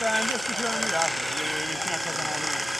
prende e si tirano di là, vicino a casa mia.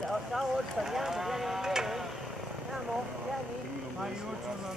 Ciao, ciao, spariamo, vieni a me. Andiamo, vieni. Ma io c'ho una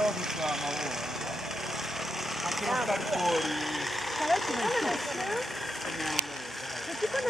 dorzucam mało. A não é Ale ty na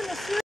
nas.